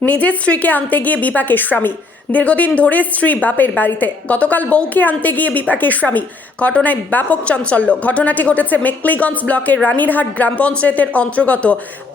নিজের স্ত্রীকে আনতে গিয়ে বিপাকের স্বামী। দীর্ঘদিন ধরে স্ত্রী বাপের বাড়িতে। গতকাল বউকে আনতে গিয়ে বিপাকের স্বামী। ঘটনায় ব্যাপক চাঞ্চল্য। ঘটনাটি ঘটেছে মেকলিগঞ্জ ব্লকের রানীরহাট গ্রাম পঞ্চায়েতের অন্তর্গত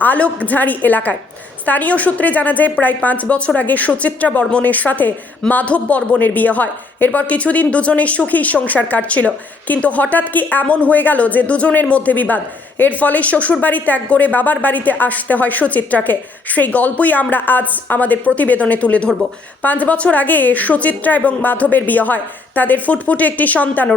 আলোকঝাড়ি এলাকায়। স্থানীয় সূত্রে জানা যায়, প্রায় পাঁচ বছর আগে সুচিত্রা বর্মনের সাথে মাধব বর্মনের বিয়ে হয়। এরপর কিছুদিন দুজনের সুখী সংসার কাটছিল। কিন্তু হঠাৎ কি এমন হয়ে গেল যে দুজনের মধ্যে বিবাদ? এর ফলে শ্বশুরবাড়ি ত্যাগ করে বাবার বাড়িতে আসতে হয় সুচিত্রাকে। সেই গল্পই আমরা আজ আমাদের প্রতিবেদনে তুলে ধরব। পাঁচ বছর আগে সুচিত্রা এবং মাধবের বিয়ে হয়। তাদের ফুটফুটে একটি সন্তানও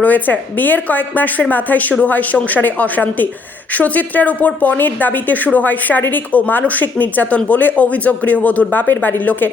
রয়েছে। বিয়ের কয়েক মাসের মাথায় শুরু হয় সংসারে অশান্তি। সুচিত্রার উপর পণের দাবিতে শুরু হয় শারীরিক ও মানসিক নির্যাতন বলে অভিযোগ গৃহবধূর বাপের বাড়ির লোকের।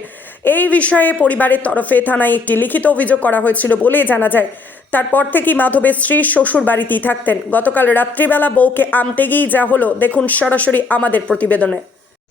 এই বিষয়ে পরিবারের তরফে থানায় একটি লিখিত অভিযোগ করা হয়েছিল বলে জানা যায়। তারপর থেকেই মাধবের স্ত্রী শ্বশুর বাড়িতেই থাকতেন। গতকাল রাত্রিবেলা বউকে আনতে গিয়েই যা হলো দেখুন সরাসরি আমাদের প্রতিবেদনে।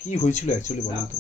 কি হয়েছিল অ্যাকচুয়ালি বলুন তো?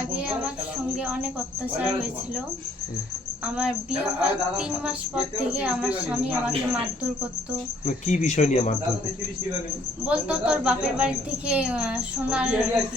আগে আমার সঙ্গে অনেক অত্যাচার হয়েছিল। আমার বিয়ে হওয়ার তিন মাস পর থেকে আমার স্বামী আমাকে মারধর করতো। মানে কি বিষয় নিয়ে মারধর করতো? বলতো তোর বাপের বাড়ি থেকে সোনার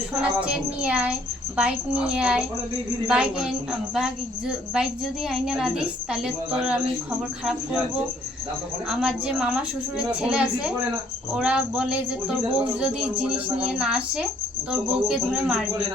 সোনার চেন নিয়ে আয়। বাইক নিয়ে আয়। বাইক বাইক বাইক যদি আইনে না দিস, তাহলে তোর আমি খবর খারাপ করব। আমার যে মামা শ্বশুরের ছেলে আছে, ওরা বলে যে তোর বউ যদি জিনিস নিয়ে না আসে, তোর বউকে ধরে মারবে।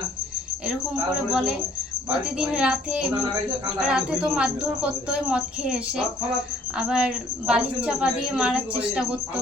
এরকম করে বলে। প্রতিদিন রাতে রাতে তো মারধর করতো মদ খেয়ে এসে। আবার বালির চাপা দিয়ে মারার চেষ্টা করতো।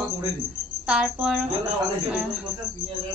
তারপর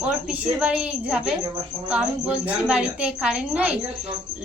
ওর পিসির বাড়ি যাবে। তো আমি বলছি, বাড়িতে কারেন্ট নাই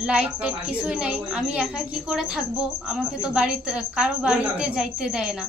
লাইট টাইট কিছুই নাই। আমি একা কি করে থাকব? আমাকে তো বাড়িতে, কারও বাড়িতে যাইতে দেয় না।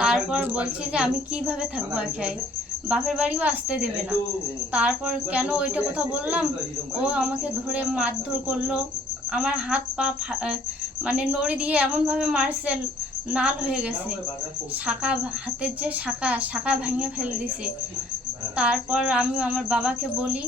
তারপর বলছি যে, আমি কীভাবে থাকব একাই বাপের বাড়িও আসতে দেবে না। তারপর কেন ওইটা কথা বললাম? ও আমাকে ধরে মারধর করল। আমার হাত পা মানে নড়ি দিয়ে এমনভাবে মারছে নাল হয়ে গেছে। শাখা হাতের যে শাখা শাখা ভেঙে ফেলে দিছে। তারপর আমি আমার বাবাকে বলি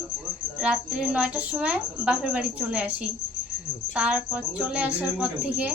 রাত্রি নয়টার সময় বাপের বাড়ি চলে আসি। তারপর চলে আসার পর থেকে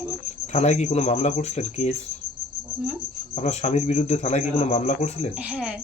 থানায় কি কোনো মামলা করছিলেন কেস? আপনার স্বামীর বিরুদ্ধে থানায় কি কোনো মামলা করছিলেন? হ্যাঁ।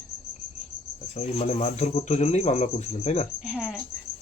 আচ্ছা ওই মানে মারধর করতে জন্যই মামলা করছিলেন তাই না? হ্যাঁ।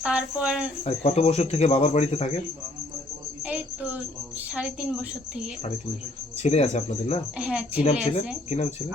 তারপর কত বছর থেকে বাবার বাড়িতে থাকে এই তো সাড়ে তিন বছর থেকে। সাড়ে তিন বছর। ছেলে আছে আপনাদের না? হ্যাঁ কি নাম ছেলে কি নাম ছেলে?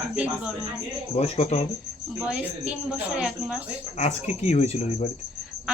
বয়স কত হবে? বয়স তিন বছর এক মাস। আজকে কি হয়েছিল এই বাড়িতে?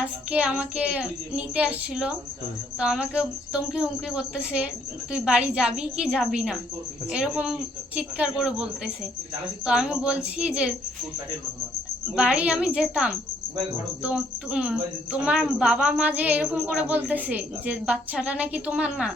আজকে আমাকে নিতে আসছিল। তো আমাকে তমকি হুমকি করতেছে তুই বাড়ি যাবি কি যাবি না? এরকম চিৎকার করে বলতেছে। তো আমি বলছি যে বাড়ি আমি যেতাম। তো তুম- তোমার বাবা মা যে এরকম করে বলতেছে যে বাচ্চাটা নাকি তোমার না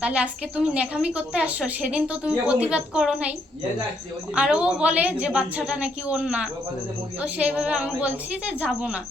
তাহলে আজকে তুমি নেখামি করতে আসছো সেদিন তো তুমি প্রতিবাদ করো নাই। আর ও বলে যে বাচ্চাটা নাকি ওর না। তো সেইভাবে আমি বলছি যে যাব না।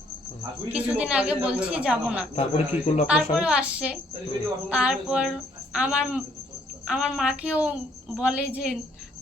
কিছুদিন আগে বলছি যাব না। তারপরে কি করল তারপরেও আসছে। তারপর আমার আমার মাকেও বলে যে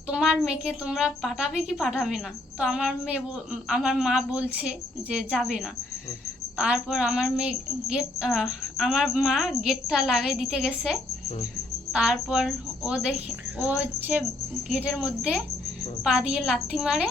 তোমার মেয়েকে তোমরা পাঠাবে কি পাঠাবে না? তো আমার মেয়ে ব- আমার মা বলছে যে যাবে না। তারপর আমার মেয়ে গেট আমার মা গেটটা লাগাই দিতে গেছে। তারপর ও দেখে ও হচ্ছে গেটের মধ্যে পা দিয়ে লাথি মারে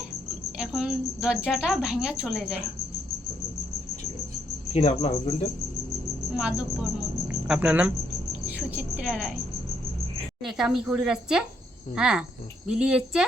এখন দরজাটা ভাঙা চলে যায়। কি না আপনার হাজবেন্ডের মাধব বর্মন। আপনার নাম? সুচিত্রা রায়। নেকামি করে রাখছে হ্যাঁ বিলি এসছে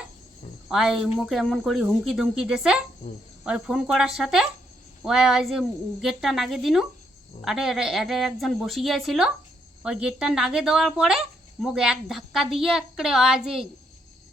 ওই মুখে এমন করি হুমকি ধুমকি দেছে। হুম। ওই ফোন করার সাথে ওই ওই যে গেটটা নাগে দিনু আরে এটা একজন বসে গিয়েছিল। ওই গেটটা নাগে দেওয়ার পরে মুখ এক ধাক্কা দিয়ে একড়ে ওই যে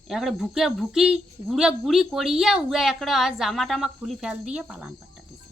একড়ে ভুকে ভুকি গুড়ে গুড়ি করিয়ে উয়ে একড়ে আজ জামা টামা খুলি ফেল দিয়ে পালান পাট্টা দিছে।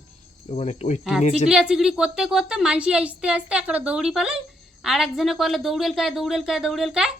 মানে ওই হ্যাঁ টিনের যে চিকড়ি করতে করতে মানসি আসতে আসতে একটা দৌড়ি পালাই আর একজনে করলে দৌড়েল কায় দৌড়েল কায় দৌড়েল কায়।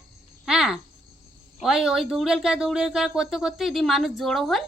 হ্যাঁ ওই ওই দৌড়েল কায় দৌড়েল কায় করতে করতে যদি মানুষ জড়ো হল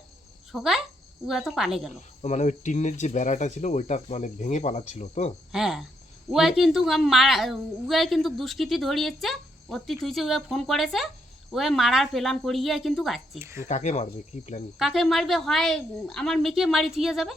শোকায় উয়া তো পালে গেল। মানে ওই টিনের যে বেড়াটা ছিল ওইটা মানে ভেঙে পালাচ্ছিল তো? হ্যাঁ উয়াই কিন্তু মারা উয়াই কিন্তু দুষ্কৃতি ধরিয়েছে অতি থুইছে উয়া ফোন করেছে ওয়ে মারার প্ল্যান করিয়ে কিন্তু আসছে কাকে মারবে? কি প্ল্যান? কাকে মারবে? হয় আমার মেয়েকে মারি থুয়ে যাবে।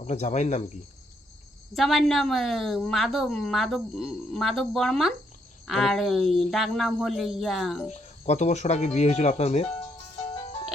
আপনার জামাইয়ের নাম কি? জামাইয়ের নাম মাধব মাধব মাধব বর্মান আর এই ডাক নাম হলে ইয়া কত বছর আগে বিয়ে হয়েছিল আপনার মেয়ে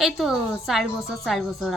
এই তো চার বছর চার বছর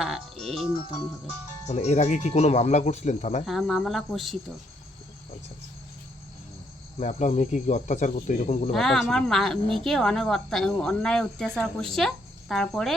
এই মতন হবে। মানে এর আগে কি কোনো মামলা করছিলেন থানায়? হ্যাঁ মামলা করছি তো। আচ্ছা আচ্ছা। মানে আপনার মেয়েকে কি অত্যাচার করতো এরকম কোনো হ্যাঁ আমার মেয়েকে অনেক অন্যায় অত্যাচার করছে। তারপরে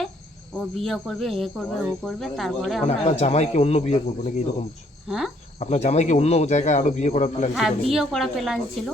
ও বিয়ে করবে হে করবে ও করবে তারপরে মানে আমরা আপনার জামাইকে অন্য বিয়ে করব নাকি এরকম? হ্যাঁ? আপনার জামাইকে অন্য জায়গায় আরও বিয়ে করার প্ল্যান ছিল হ্যাঁ? বিয়ে করা প্ল্যান ছিল।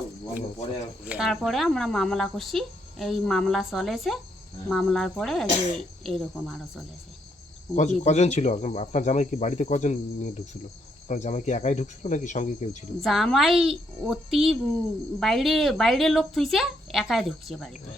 তারপরে আমরা মামলা করছি। এই মামলা চলেছে মামলার পরে এই যে এইরকম আরও চলেছে। কজন ছিল? আপনার জামাই কি বাড়িতে কজন নিয়ে ঢুকছিল? আপনার জামাই কি একাই ঢুকছিল নাকি সঙ্গে কেউ ছিল? জামাই অতি বাইরে বাইরে লোক থুইছে একাই ঢুকছে বাড়িতে।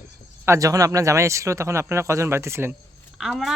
আর যখন আপনার জামাই এসেছিল তখন আপনারা কজন বাড়িতে ছিলেন? আমরা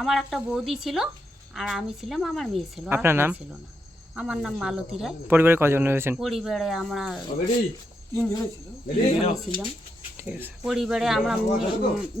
আমার একটা বৌদি ছিল আর আমি ছিলাম আমার মেয়ে ছিল আপনার নাম? ছিল না। আমার নাম মালতী রায়। পরিবারে কজন রয়েছেন? পরিবারে আমরা তিনজনে ছিলাম। পরিবারে আমরা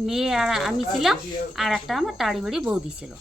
মেয়ে আর আমি ছিলাম আর একটা আমার তাড়ি বাড়ি বৌদি ছিল।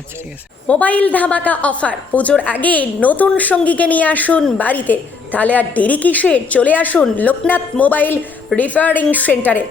আচ্ছা ঠিক আছে। মোবাইল ধামাকা অফার পুজোর আগে নতুন সঙ্গীকে নিয়ে আসুন বাড়িতে। তাহলে আর দেরি কিসের? চলে আসুন লোকনাথ মোবাইল রিপেয়ারিং সেন্টারে।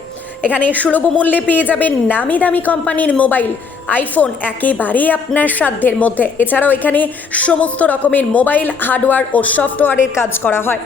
এখানে সুলভ মূল্যে পেয়ে যাবেন নামি দামি কোম্পানির মোবাইল। আইফোন একেবারে আপনার সাধ্যের মধ্যে। এছাড়াও এখানে সমস্ত রকমের মোবাইল হার্ডওয়্যার ও সফটওয়্যারের কাজ করা হয়।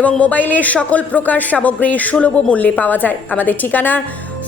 এবং মোবাইলের সকল প্রকার সামগ্রী সুলভ মূল্যে পাওয়া যায়। আমাদের ঠিকানা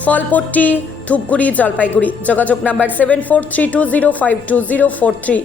ফলপট্টি, ধূপগুড়ি, জলপাইগুড়ি। যোগাযোগ number seven four three two zero five two zero four three